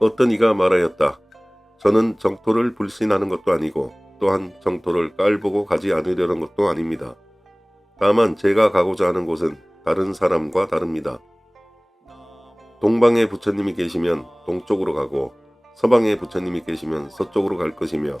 어떤 이가 말하였다. 저는 정토를 불신하는 것도 아니고 또한 정토를 깔보고 가지 않으려는 것도 아닙니다. 다만 제가 가고자 하는 곳은 다른 사람과 다릅니다. 동방에 부처님이 계시면 동쪽으로 가고 서방에 부처님이 계시면 서쪽으로 갈 것이며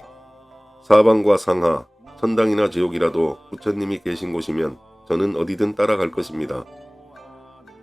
사방과 상하, 천당이나 지옥이라도 부처님이 계신 곳이면 저는 어디든 따라갈 것입니다.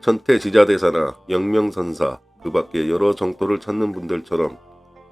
천태지자대사나 영명선사, 그 밖에 여러 정토를 찾는 분들처럼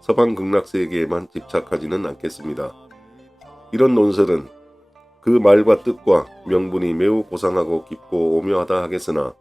서방 극락세계에만 집착하지는 않겠습니다. 이런 논설은 그 말과 뜻과 명분이 매우 고상하고 깊고 오묘하다 하겠으나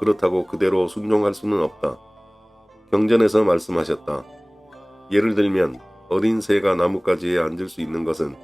그렇다고 그대로 순종할 수는 없다. 경전에서 말씀하셨다. 예를 들면 어린 새가 나뭇가지에 앉을 수 있는 것은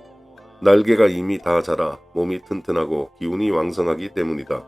날개가 이미 다 자라 몸이 튼튼하고 기운이 왕성하기 때문이다.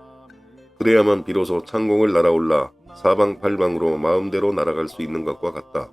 그래야만 비로소 창공을 날아올라 사방팔방으로 마음대로 날아갈 수 있는 것과 같다.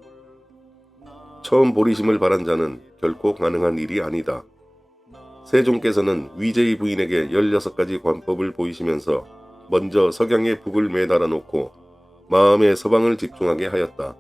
처음 보리심을 바란 자는 결코 가능한 일이 아니다. 세종께서는 위제의 부인에게 16가지 관법을 보이시면서 먼저 석양의 북을 매달아 놓고 마음의 서방을 집중하게 하였다.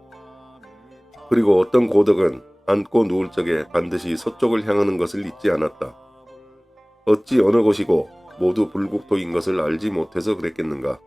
그리고 어떤 고덕은 앉고 누울 적에 반드시 서쪽을 향하는 것을 잊지 않았다. 어찌 어느 곳이고 모두 불국토인 것을 알지 못해서 그랬겠는가.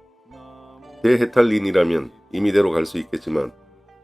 대해탈린이라면 임의대로 갈 수 있겠지만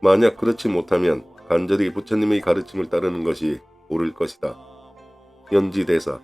만약 그렇지 못하면 간절히 부처님의 가르침을 따르는 것이 옳을 것이다. 연지대사